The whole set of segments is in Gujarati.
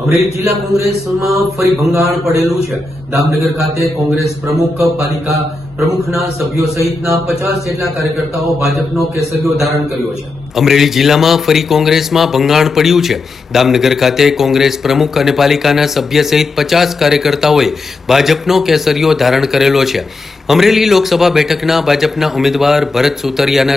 અમરેલી જિલ્લા કોંગ્રેસમાં ફરી ભંગાણ પડેલું છે. દામનગર ખાતે કોંગ્રેસ પ્રમુખ, પાલિકા પ્રમુખના સભ્યો સહિતના પચાસ જેટલા કાર્યકર્તાઓ ભાજપનો કેસરીઓ ધારણ કર્યો છે. અમરેલી જિલ્લામાં ફરી કોંગ્રેસમાં ભંગાણ પડ્યું છે. દામનગર ખાતે કોંગ્રેસ પ્રમુખ અને પાલિકાના સભ્ય સહિત પચાસ કાર્યકર્તાઓએ ભાજપનો કેસરીઓ ધારણ કરેલો છે. અમરેલી લોકસભા બેઠકના ભાજપના ઉમેદવાર ભરત સુતરિયાના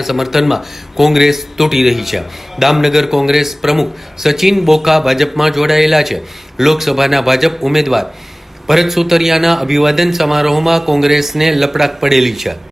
સમર્થનમાં કોંગ્રેસ તૂટી રહી છે. દામનગર કોંગ્રેસ પ્રમુખ સચિન બોકા ભાજપમાં જોડાયેલા છે. લોકસભાના ભાજપ ઉમેદવાર ભરત સુતરિયાના અભિવાદન સમારોહમાં કોંગ્રેસને લપડાક પડેલી છે.